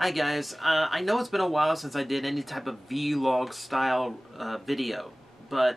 Hi guys, uh, I know it's been a while since I did any type of vlog style uh, video, but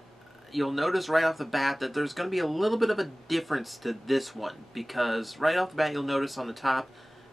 you'll notice right off the bat that there's going to be a little bit of a difference to this one, because right off the bat you'll notice on the top,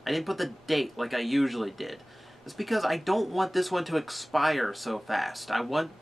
I didn't put the date like I usually did. It's because I don't want this one to expire so fast. I want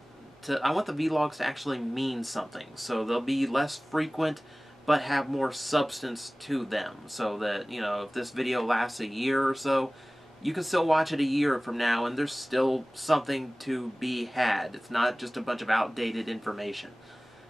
to I want the vlogs to actually mean something, so they'll be less frequent but have more substance to them, so that, you know, if this video lasts a year or so, you can still watch it a year from now and there's still something to be had. It's not just a bunch of outdated information.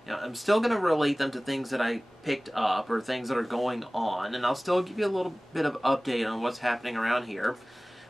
You know, I'm still going to relate them to things that I picked up or things that are going on, and I'll still give you a little bit of update on what's happening around here,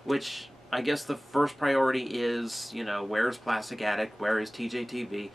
which I guess the first priority is, you know, where's Plastic Addict, where is TJTV?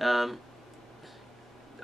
Um,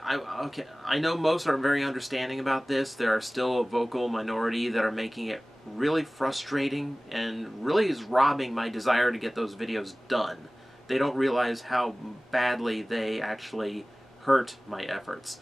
I, okay, I know most are very understanding about this. There are still a vocal minority that are making it really frustrating and really is robbing my desire to get those videos done. They don't realize how badly they actually hurt my efforts.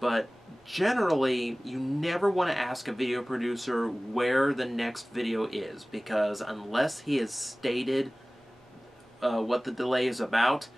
But generally, you never want to ask a video producer where the next video is because unless he has stated uh, what the delay is about,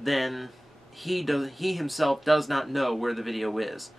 then he does he himself does not know where the video is.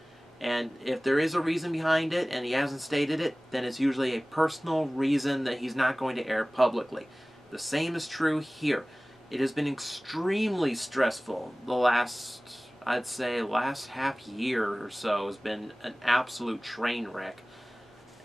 And if there is a reason behind it and he hasn't stated it, then it's usually a personal reason that he's not going to air publicly. The same is true here. It has been extremely stressful. The last, I'd say, last half year or so has been an absolute train wreck.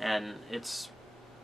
And it's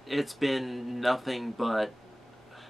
it's been nothing but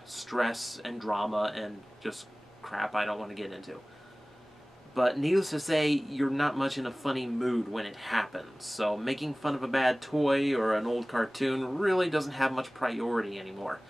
stress and drama and just crap I don't want to get into. But needless to say, you're not much in a funny mood when it happens, so making fun of a bad toy or an old cartoon really doesn't have much priority anymore.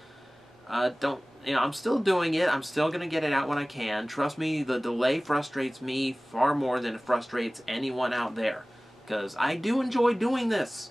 Uh, don't, you know, I'm still doing it, I'm still going to get it out when I can. Trust me, the delay frustrates me far more than it frustrates anyone out there. Because I do enjoy doing this.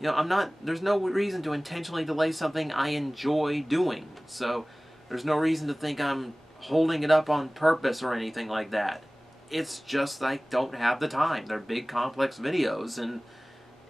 You know, I'm not, there's no reason to intentionally delay something I enjoy doing. So, there's no reason to think I'm holding it up on purpose or anything like that it's just I don't have the time. They're big, complex videos, and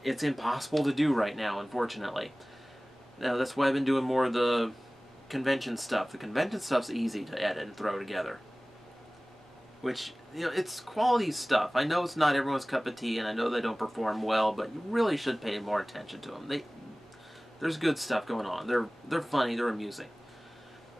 it's impossible to do right now, unfortunately. Now, that's why I've been doing more of the convention stuff. The convention stuff's easy to edit and throw together. Which, you know, it's quality stuff. I know it's not everyone's cup of tea, and I know they don't perform well, but you really should pay more attention to them. They, there's good stuff going on. They're they're funny. They're amusing.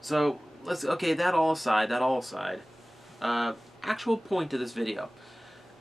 So let's okay. That all aside. That all aside. Uh, actual point to this video.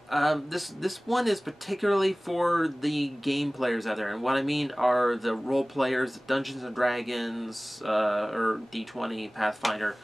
Um, this this one is particularly for the game players out there, and what I mean are the role players, Dungeons and Dragons, uh, or D20, Pathfinder,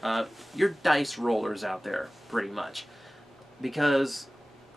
uh, your dice rollers out there, pretty much, because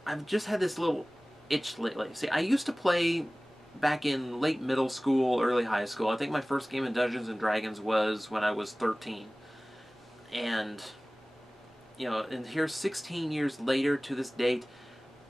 I've just had this little itch lately. See, I used to play back in late middle school, early high school. I think my first game in Dungeons and Dragons was when I was 13, and you know, and here 16 years later to this date,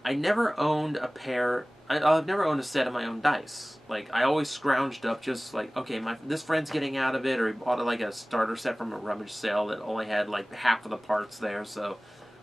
I never owned a pair. I, I've never owned a set of my own dice. Like I always scrounged up just like okay, my this friend's getting out of it, or he bought like a starter set from a rummage sale that only had like half of the parts there. So,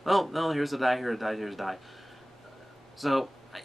well, no, here's a die, here's a die, here's a die. So, I,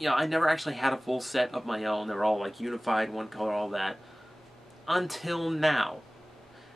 you know, I never actually had a full set of my own. They were all like unified, one color, all that. Until now,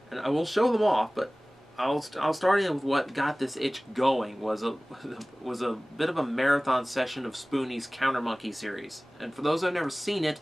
and I will show them off, but I'll, I'll start in with what got this itch going was a was a bit of a marathon session of Spoony's Counter Monkey series. And for those who've never seen it,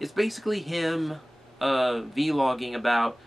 it's basically him uh, vlogging about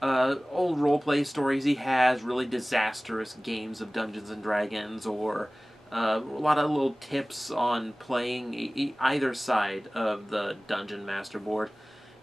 uh, old roleplay stories he has, really disastrous games of Dungeons and Dragons, or uh, a lot of little tips on playing e either side of the Dungeon Master board.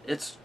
It's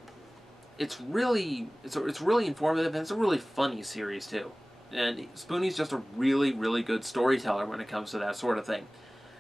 it's really it's a, it's really informative and it's a really funny series too. And Spoony's just a really really good storyteller when it comes to that sort of thing.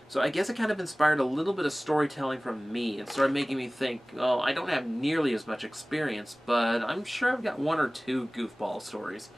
So I guess it kind of inspired a little bit of storytelling from me and started making me think, oh, I don't have nearly as much experience, but I'm sure I've got one or two goofball stories.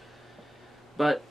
But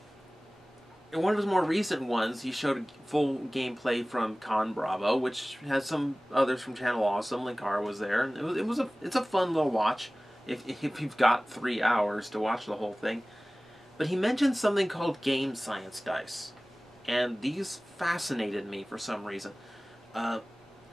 in one of his more recent ones, he showed a full gameplay from ConBravo, which has some others from Channel Awesome. Linkara was there, and it was, it was a it's a fun little watch if, if you've got three hours to watch the whole thing. But he mentioned something called game science dice. And these fascinated me for some reason. Uh,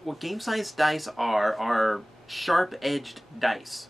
what game science dice are, are sharp-edged dice.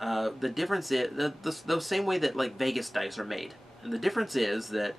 Uh, the difference is the, the, the same way that like Vegas dice are made. And the difference is that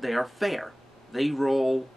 they are fair. They roll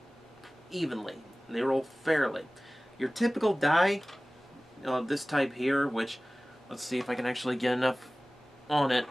evenly. They roll fairly. Your typical die, uh, this type here, which let's see if I can actually get enough on it.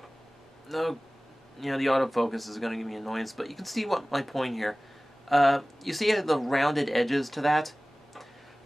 No, yeah, the autofocus is going to give me annoyance, but you can see what my point here. Uh, you see the rounded edges to that?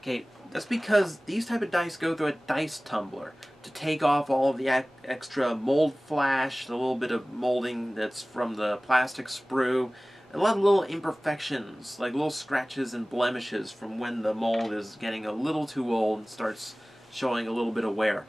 Okay, that's because these type of dice go through a dice tumbler to take off all of the extra mold flash, the little bit of molding that's from the plastic sprue, a lot of little imperfections, like little scratches and blemishes from when the mold is getting a little too old and starts showing a little bit of wear.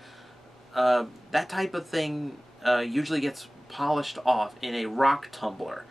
Uh, that type of thing uh, usually gets polished off in a rock tumbler.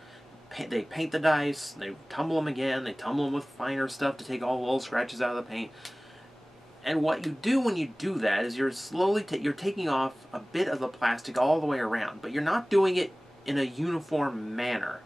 Pa they paint the dice, they tumble them again, they tumble them with finer stuff to take all the little scratches out of the paint. And what you do when you do that is you're slowly you're taking off a bit of the plastic all the way around, but you're not doing it in a uniform manner.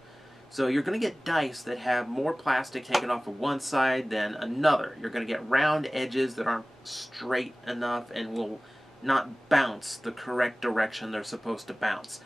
So you're going to get dice that have more plastic taken off of one side than another. You're going to get round edges that aren't straight enough and will not bounce the correct direction they're supposed to bounce.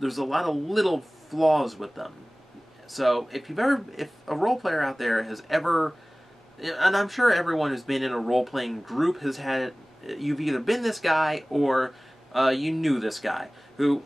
There's a lot of little flaws with them. So if you've ever, if a role player out there has ever and I'm sure everyone who's been in a role-playing group has had, you've either been this guy or uh, you knew this guy, who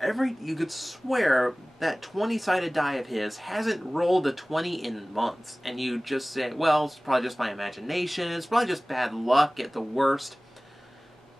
every, you could swear that 20-sided die of his hasn't rolled a 20 in months, and you just say, well, it's probably just my imagination, it's probably just bad luck at the worst.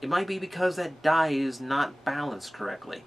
It might be because that die is not balanced correctly.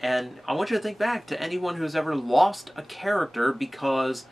And I want you to think back to anyone who's ever lost a character because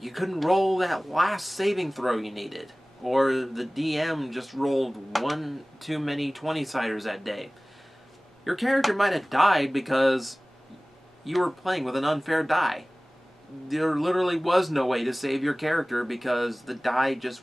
you couldn't roll that last saving throw you needed. Or the DM just rolled one too many 20-siders that day. Your character might have died because you were playing with an unfair die. There literally was no way to save your character because the die just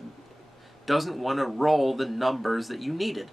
doesn't want to roll the numbers that you needed.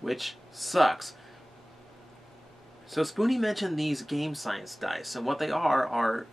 Which sucks. So Spoony mentioned these game science dice, and what they are are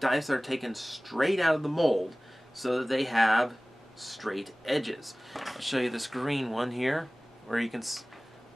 dice that are taken straight out of the mold so that they have straight edges. I'll show you this green one here where you can,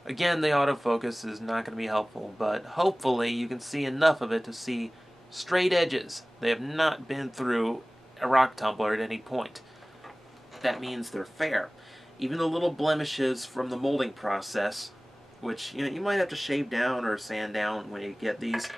again the autofocus is not going to be helpful, but hopefully you can see enough of it to see straight edges. They have not been through a rock tumbler at any point. That means they're fair. Even the little blemishes from the molding process, which you know you might have to shave down or sand down when you get these,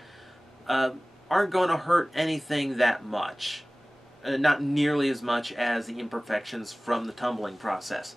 uh, aren't going to hurt anything that much. Uh, not nearly as much as the imperfections from the tumbling process.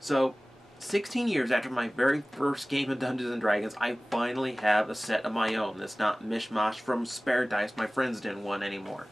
So, 16 years after my very first game of Dungeons and Dragons, I finally have a set of my own that's not mishmash from spare dice my friends didn't want anymore.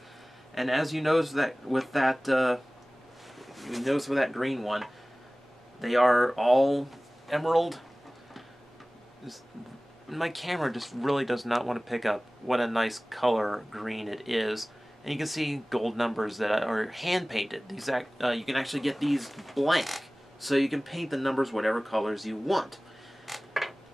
And as you notice that with that, uh, you notice with that green one, they are all emerald my camera just really does not want to pick up what a nice color green it is. And you can see gold numbers that are hand painted. These uh, you can actually get these blank, so you can paint the numbers whatever colors you want,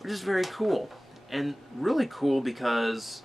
which is very cool and really cool because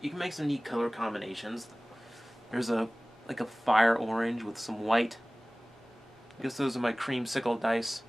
you can make some neat color combinations. There's a like a fire orange with some white. Guess those are my creamsicle dice.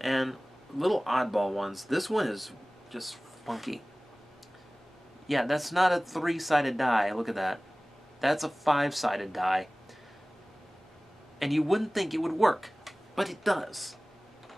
And little oddball ones. This one is just funky. Yeah, that's not a three-sided die. Look at that. That's a five-sided die. And you wouldn't think it would work, but it does.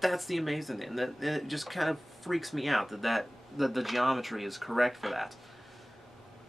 That's the amazing thing. That it just kind of freaks me out that that that the geometry is correct for that.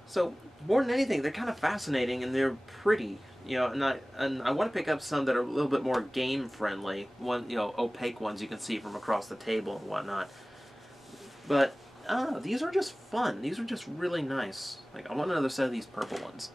So more than anything, they're kind of fascinating and they're pretty. You know, and I and I want to pick up some that are a little bit more game friendly. One, you know, opaque ones you can see from across the table and whatnot. But, ah, these are just fun. These are just really nice. Like, I want another set of these purple ones.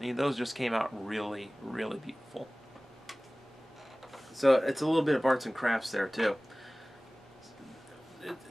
I mean, those just came out really, really beautiful. So, it's a little bit of arts and crafts there, too.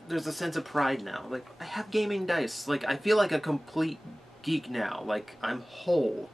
There's a sense of pride now. Like, I have gaming dice. Like, I feel like a complete geek now. Like, I'm whole.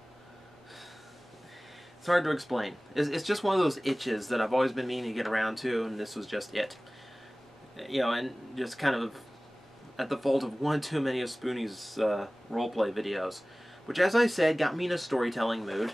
Hard to explain. It's, it's just one of those itches that I've always been meaning to get around to, and this was just it you know, and just kind of at the fault of one too many of Spoony's uh, roleplay videos, which, as I said, got me in a storytelling mood.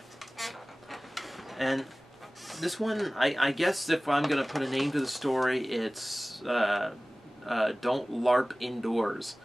And this one, I, I guess if I'm going to put a name to the story, it's uh, uh, Don't LARP Indoors.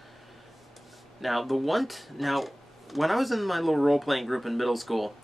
Now, the one, now, when I was in my little role-playing group in middle school,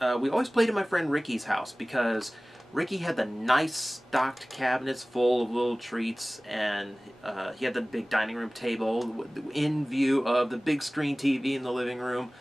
uh, we always played at my friend Ricky's house because Ricky had the nice stocked cabinets full of little treats, and uh, he had the big dining room table in view of the big screen TV in the living room,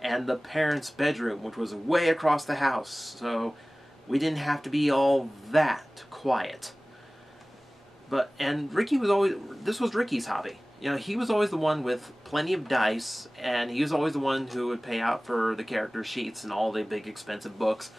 and the parents' bedroom, which was way across the house. So we didn't have to be all that quiet. But and Ricky was always this was Ricky's hobby. You know, he was always the one with plenty of dice, and he was always the one who would pay out for the character sheets and all the big expensive books.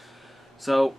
So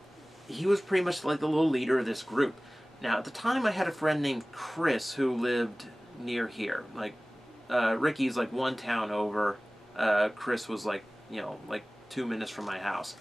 he was pretty much like the little leader of this group. Now, at the time, I had a friend named Chris who lived near here. Like, uh, Ricky's like one town over. Uh, Chris was like, you know, like two minutes from my house.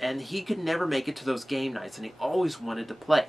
And he could never make it to those game nights, and he always wanted to play.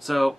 So,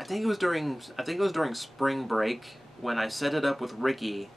I think it was during I think it was during spring break when I set it up with Ricky,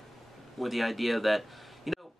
with the idea that, you know,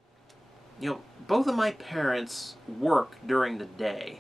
you know, both of my parents work during the day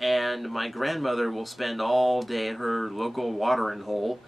and my grandmother will spend all day at her local watering hole.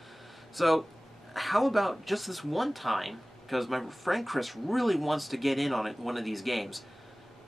So, how about just this one time? Because my friend Chris really wants to get in on it, one of these games.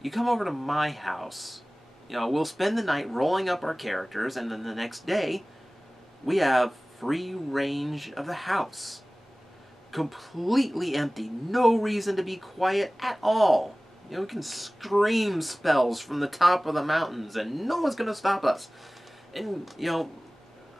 You come over to my house. You know, we'll spend the night rolling up our characters, and then the next day, we have free range of the house. Completely empty. No reason to be quiet at all. You know, we can scream spells from the top of the mountains, and no one's going to stop us. And, you know,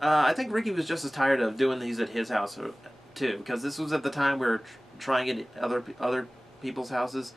uh, I think Ricky was just as tired of doing these at his house, uh, too, because this was at the time we were trying it at other, other people's houses.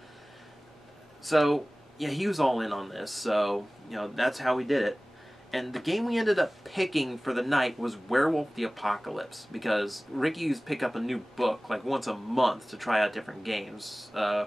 So, yeah, he was all in on this, so, you know, that's how we did it. And the game we ended up picking for the night was Werewolf the Apocalypse, because Ricky used to pick up a new book, like, once a month to try out different games. Uh,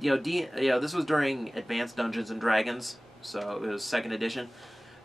you know, D, you know, this was during Advanced Dungeons and Dragons, so it was second edition.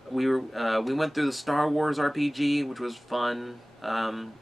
We were uh, we went through the Star Wars RPG, which was fun. Um,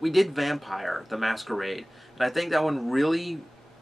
we did Vampire: The Masquerade, and I think that one really,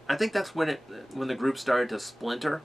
I think that's when it when the group started to splinter.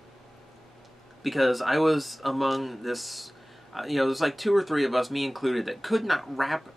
Because I was among this, uh, you know, there's like two or three of us, me included, that could not wrap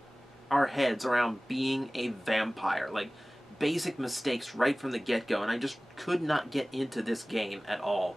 our heads around being a vampire. Like basic mistakes right from the get-go, and I just could not get into this game at all.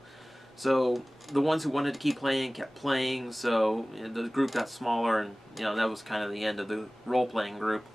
So the ones who wanted to keep playing kept playing, so you know, the group got smaller, and you know that was kind of the end of the role-playing group.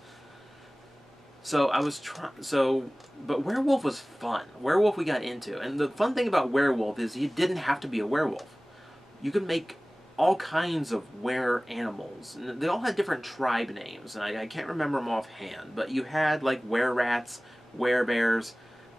So I was trying. So, but werewolf was fun. Werewolf we got into, and the fun thing about werewolf is you didn't have to be a werewolf. You could make all kinds of were animals. And they all had different tribe names, and I, I can't remember them offhand. But you had like were rats, were bears,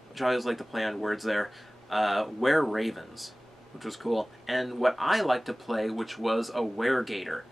which I always like to play on words there, uh, were ravens, which was cool, and what I like to play, which was a were gator,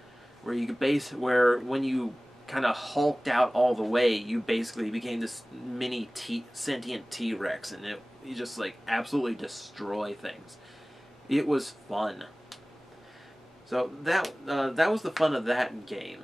where you could base where when you kind of hulked out all the way, you basically became this mini T sentient T Rex, and it you just like absolutely destroy things. It was fun. So that uh, that was the fun of that game.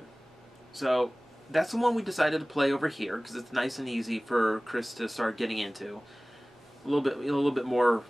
So that's the one we decided to play over here because it's nice and easy for Chris to start getting into. A little bit, a little bit more.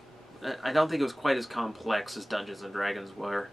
I don't think it was quite as complex as Dungeons and Dragons were.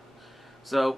So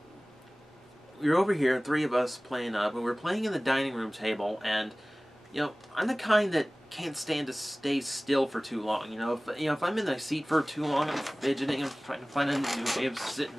we are over here, three of us playing up, and we are playing in the dining room table. And you know, I'm the kind that can't stand to stay still for too long. You know, if you know if I'm in the seat for too long, I'm fidgeting. I'm trying to find a new way of sitting,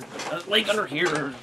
like under here.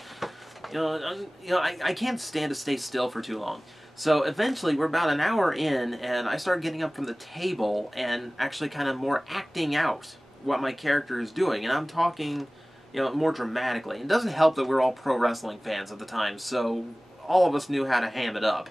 You know, I'm, you know, I, I can't stand to stay still for too long. So eventually, we're about an hour in, and I start getting up from the table and actually kind of more acting out what my character is doing, and I'm talking, you know, more dramatically. It doesn't help that we're all pro wrestling fans at the time, so all of us knew how to ham it up.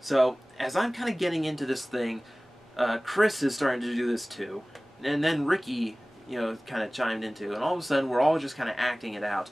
So as I'm kind of getting into this thing, uh, Chris is starting to do this too, and then Ricky, you know, kind of chimed into, and all of a sudden we're all just kind of acting it out,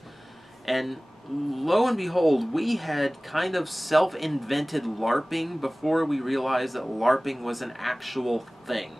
and lo and behold, we had kind of self-invented LARPing before we realized that LARPing was an actual thing.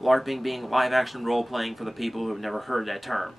LARPing being live-action role-playing for the people who have never heard that term.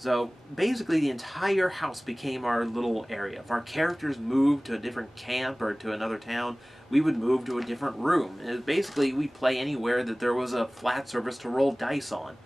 So basically the entire house became our little area. If our characters moved to a different camp or to another town, we would move to a different room. And basically we play anywhere that there was a flat surface to roll dice on.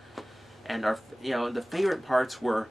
And our, you know, the favorite parts were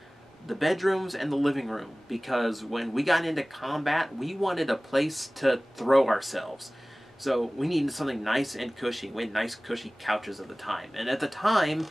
the bedrooms and the living room because when we got into combat, we wanted a place to throw ourselves. So we needed something nice and cushy. We had nice cushy couches at the time, and at the time,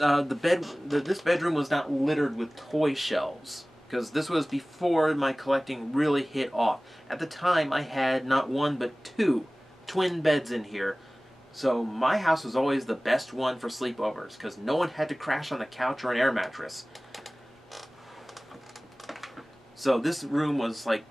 uh, the bed the, this bedroom was not littered with toy shelves because this was before my collecting really hit off. At the time, I had not one but two twin beds in here. So my house was always the best one for sleepovers because no one had to crash on the couch or an air mattress. So this room was like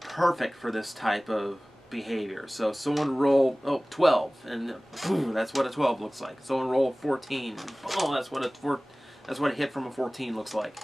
perfect for this type of behavior. So someone roll oh 12 and boom, that's what a 12 looks like. Someone roll 14. Oh, that's what a four that's what a hit from a 14 looks like.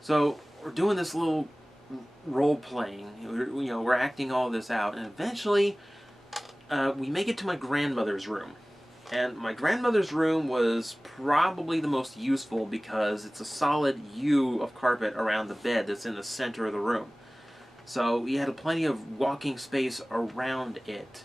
So we're doing this little role playing. You know, we're acting all this out, and eventually uh, we make it to my grandmother's room. And my grandmother's room was probably the most useful because it's a solid U of carpet around the bed that's in the center of the room. So you had plenty of walking space around it.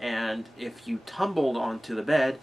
And if you tumbled onto the bed,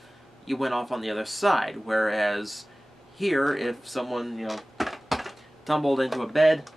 you went off on the other side. Whereas here, if someone, you know, tumbled into a bed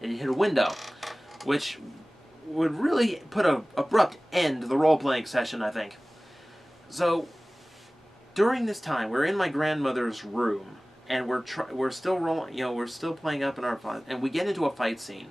and hit a window, which would really put a abrupt end to the role-playing session, I think. So during this time, we're in my grandmother's room, and we're we're still rolling, you know, we're still playing up in our fight, and we get into a fight scene,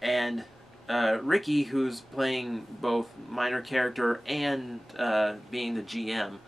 and uh, Ricky, who's playing both minor character and uh, being the GM,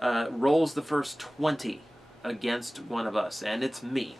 uh, rolls the first twenty against one of us, and it's me.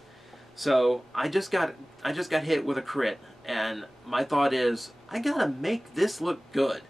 So I just got I just got hit with a crit, and my thought is I gotta make this look good.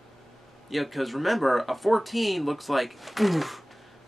You know, because remember, a 14 looks like, oof,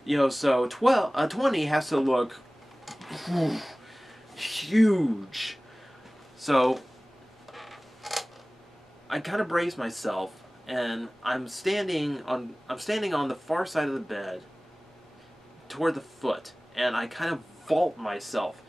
you know, so 12, a 20 has to look oof, huge. So I kind of brace myself, and I'm standing on I'm standing on the far side of the bed, toward the foot, and I kind of vault myself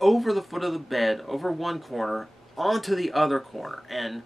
over the foot of the bed, over one corner, onto the other corner. And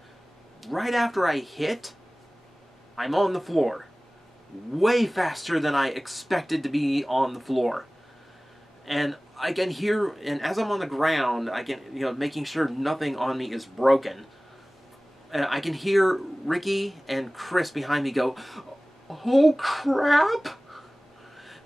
right after I hit, I'm on the floor. Way faster than I expected to be on the floor. And I can hear, and as I'm on the ground, I can, you know, making sure nothing on me is broken. And I can hear Ricky and Chris behind me go, "Oh crap!"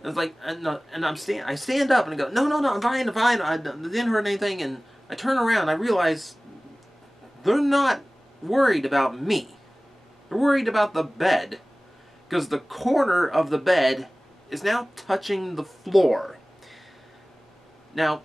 And it's like, and, and I'm stand, I stand up and I go, "No, no, no, I'm fine, I'm fine. I didn't hurt anything." And I turn around, I realize they're not worried about me. They're worried about the bed. Because the corner of the bed is now touching the floor. Now,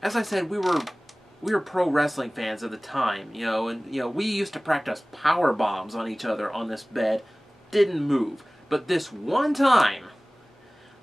as I said, we were we were pro wrestling fans at the time, you know, and you know, we used to practice power bombs on each other on this bed. Didn't move. But this one time,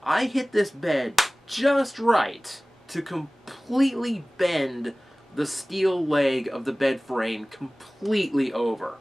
I hit this bed just right to completely bend the steel leg of the bed frame completely over.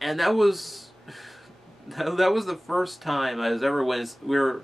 And that was that was the first time I was ever when we were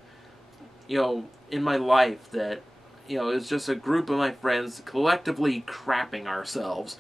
you know in my life that you know it was just a group of my friends collectively crapping ourselves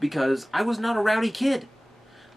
because I was not a rowdy kid.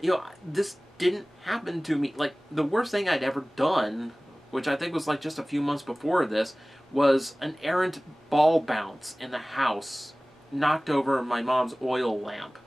You know, this didn't happen to me. Like the worst thing I'd ever done, which I think was like just a few months before this, was an errant ball bounce in the house knocked over my mom's oil lamp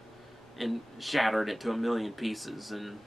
and shattered it to a million pieces and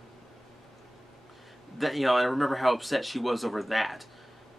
that you know I remember how upset she was over that.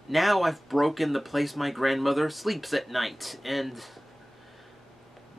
Now I've broken the place my grandmother sleeps at night and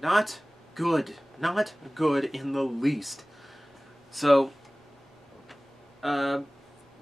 not good. Not good in the least. So uh,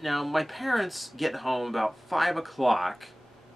now my parents get home about five o'clock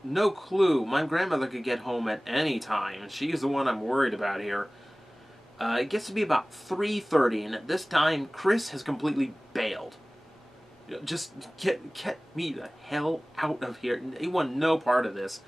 no clue. My grandmother could get home at any time, and she's the one I'm worried about here. Uh, it gets to be about 3.30, and at this time, Chris has completely bailed. Just get, get me the hell out of here. He want no part of this.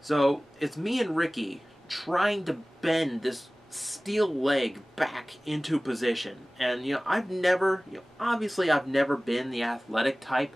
So, it's me and Ricky trying to bend this steel leg back into position. And, you know, I've never, you know, obviously I've never been the athletic type,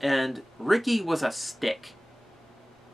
and Ricky was a stick.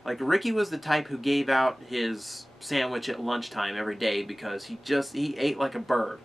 Like, Ricky was the type who gave out his sandwich at lunchtime every day because he just, he ate like a bird.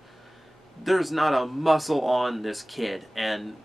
There's not a muscle on this kid, and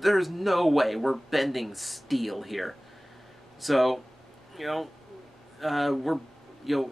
there's no way we're bending steel here. So, you know, uh, we're, you know,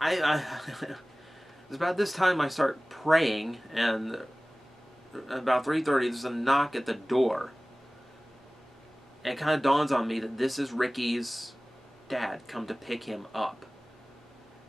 I, I it's about this time I start praying, and about 3.30, there's a knock at the door. And it kind of dawns on me that this is Ricky's dad come to pick him up.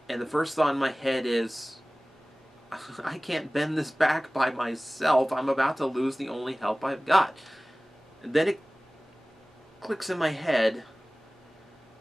And the first thought in my head is, I can't bend this back by myself. I'm about to lose the only help I've got. And then it clicks in my head,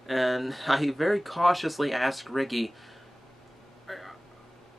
and I very cautiously ask Ricky,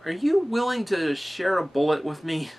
Are you willing to share a bullet with me?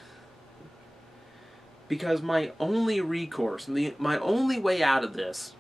Because my only recourse, my only way out of this,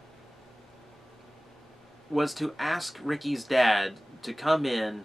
was to ask Ricky's dad to come in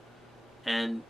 and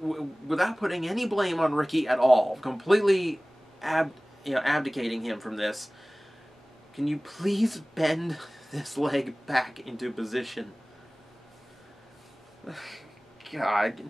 without putting any blame on Ricky at all, completely ab you know, abdicating him from this, can you please bend this leg back into position? God.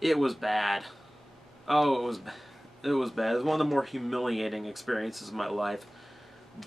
It was bad. Oh, it was it was bad. It was one of the more humiliating experiences of my life.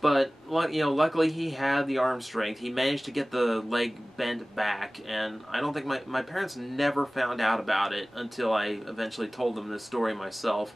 But you know, luckily he had the arm strength. He managed to get the leg bent back, and I don't think my my parents never found out about it until I eventually told them this story myself.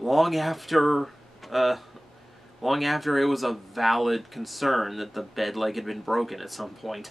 Long after, uh, long after it was a valid concern that the bed leg had been broken at some point.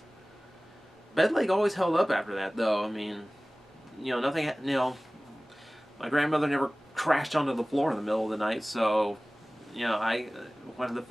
Bed leg always held up after that, though. I mean, you know, nothing. You know, my grandmother never crashed onto the floor in the middle of the night, so you know, I uh, one of the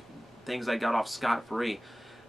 things I got off scot free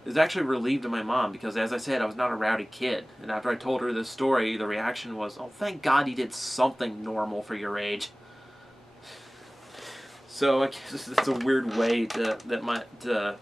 is actually relieved to my mom because, as I said, I was not a rowdy kid. And after I told her this story, the reaction was, "Oh, thank God he did something normal for your age." So I guess it's a weird way to that my to.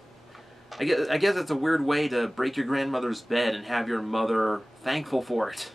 I guess I guess it's a weird way to break your grandmother's bed and have your mother thankful for it.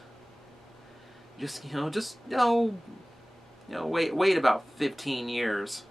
Just you know, just you know, you know, wait wait about fifteen years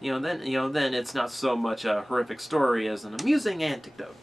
you know, then you know, then it's not so much a horrific story as an amusing anecdote.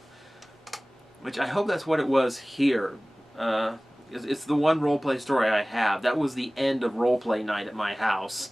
Which I hope that's what it was here. Uh, it's, it's the one roleplay story I have. That was the end of roleplay night at my house.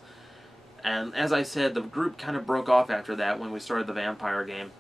And as I said, the group kind of broke off after that when we started the vampire game.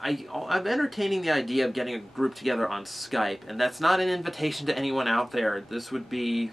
I, I'm entertaining the idea of getting a group together on Skype, and that's not an invitation to anyone out there. This would be,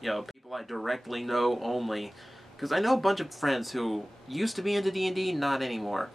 you know, people I directly know only. Because I know a bunch of friends who used to be into D&D, not anymore.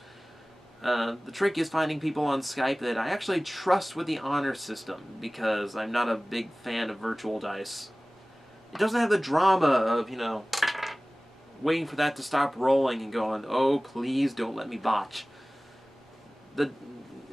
Uh, the trick is finding people on Skype that I actually trust with the honor system, because I'm not a big fan of virtual dice. It doesn't have the drama of, you know, waiting for that to stop rolling and going, oh, please don't let me botch. The,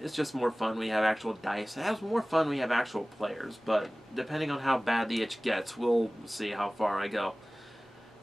it's just more fun you have actual dice. It has more fun you have actual players, but depending on how bad the itch gets, we'll see how far I go.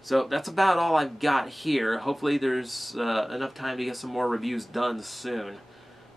So that's about all I've got here. Hopefully there's uh, enough time to get some more reviews done soon.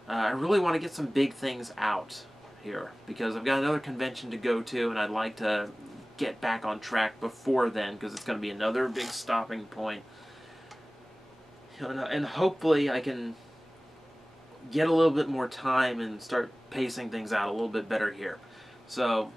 Uh, I really want to get some big things out here because I've got another convention to go to and I'd like to get back on track before then because it's going to be another big stopping point. And hopefully I can get a little bit more time and start pacing things out a little bit better here. So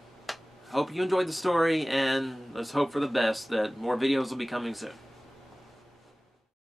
hope you enjoyed the story, and let's hope for the best that more videos will be coming soon.